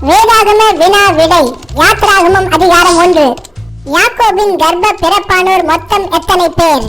வேதாகம வினா விடை. யாத்ராகமம் அதிகாரம் ஒன்று. யாக்கோபின் கர்ப்ப பிறப்பானோர் மொத்தம் எத்தனை பேர்?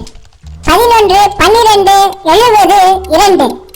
பதினொன்று பன்னிரண்டு எழுபது இரண்டு.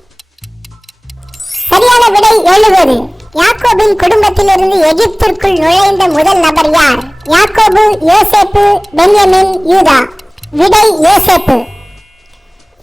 சரியான விடை எழுபது யாக்கோபின் குடும்பத்திலிருந்து எகிப்திற்குள் நுழைந்த முதல் நபர் யார்? யாக்கோபு யோசேப்பு பென்யமின் யூதா. விடை யோசேப்பு.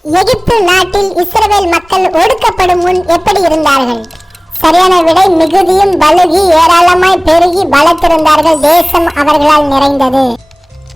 எகிப்து நாட்டில் இஸ்ரவேல் மக்கள் ஒடுக்கப்படும் முன் எப்படி இருந்தார்கள்? சரியான விடை மிகுதியும் பலுகி ஏராளமாய் பெருகி பலத்திருந்தார்கள் தேசம் அவர்களால் நிறைந்தது.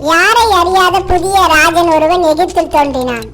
யாரை அறியாத புதிய ராஜன் ஒருவன் எகிப்தில் தோன்றினான்.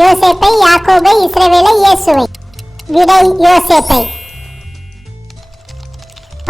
யோசேப்பை யாக்கோபை இஸ்ரவேலை இயேசுவை. விடை யோசேப்பை.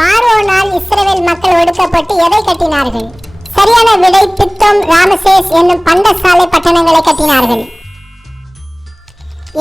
பார்வோனால் இஸ்ரவேல் மக்கள் ஒடுக்கப்பட்டு எதை கட்டினார்கள்? சரியான விடை பித்தோம் ராமசேஸ் என்னும் பண்டசாலை பட்டணங்களை கட்டினார்கள்.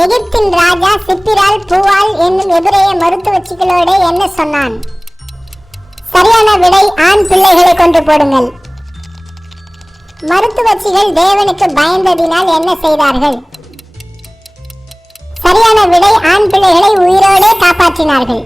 எகிப்தின் ராஜா சிப்பிரால் பூவால் என்னும் எதிரைய மருத்துவச்சிகளோட என்ன சொன்னான்? சரியான விடை ஆண் பிள்ளைகளை கொண்டு போடுங்கள். மருத்துவச்சிகள் தேவனுக்கு பயந்ததினால் என்ன செய்தார்கள்? சரியான விடை ஆண் பிள்ளைகளை உயிரோடே காப்பாற்றினார்கள்.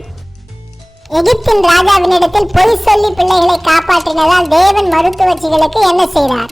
எகிப்தின் ராஜாவினிடத்தில் பொய் சொல்லி பிள்ளைகளை காப்பாற்றினதால் தேவன் மருத்துவச்சிகளுக்கு என்ன செய்தார்?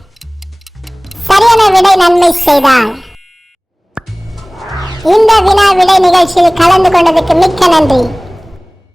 சரியான விடை நன்மை செய்தார். இந்த வினா விடை நிகழ்ச்சியில் கலந்து கொண்டதுக்கு மிக்க நன்றி.